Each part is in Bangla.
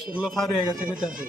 ষোলো পার হয়ে গেছে কইতে আছে।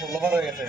ষোলো বার হয়ে গেছে।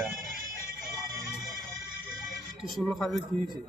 ষোলো হয়ে কি হয়েছে?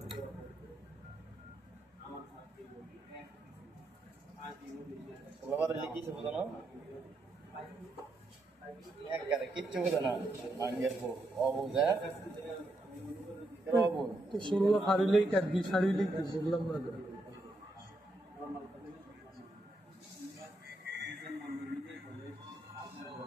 ষোলো বার হইলে কিছু না। একবারে কিচ্ছু বোঝো না। মাঙ্গের বউ অবুঝে অবুঝ। তো ষোলো পার হইলেই বিশ পার কি বললাম না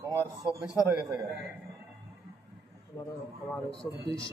তোমার চব্বিশ হয়ে গেছে। আমার আমার চব্বিশ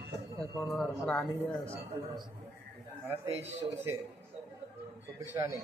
এখন আর রানিং আছে। মানে তেইশ চলছে। চব্বিশ রানি।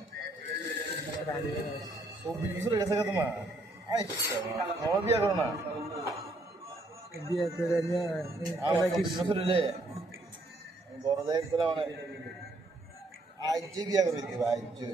চব্বিশ বছর হয়ে গেছে তোমার। আমার বিয়ে করো না। বিয়ে করে আমার চব্বিশ বছর হইলে বড় জায়গায় গেলে মানে আজ যে বিয়ে করে দিবা আজ যে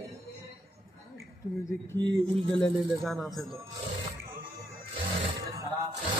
তুমি যে কি উল্টে লেলে জানা আছে তো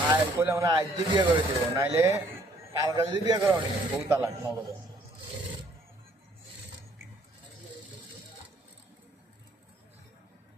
আয় কইলে মানে যে বিয়ে করে দিব নাইলে কালকে যদি বিয়ে করো নি বউ তালাক নগদে।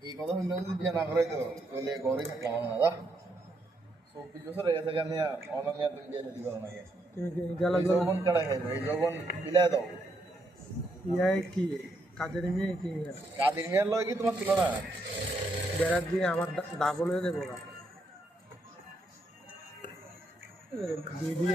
এই কথা শুনলে যদি বিয়ে না করাই তো তাহলে ঘরেই থাকলাম না দা চব্বিশ বছর হয়ে গেছে গা মিয়া তুমি বিয়ে দিতে পারো না তুমি কি গেলা এই যৌবন কাটা খাইবে এই যৌবন বিলাই দাও। ইয়াই কি? কাজের মেয়ে কি কাদির মিয়ার লয় কি তোমার ছিল না বেড়ার দিয়ে আমার ডাবল হয়ে দেবো না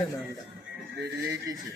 না। বেরিয়ে কি ছিল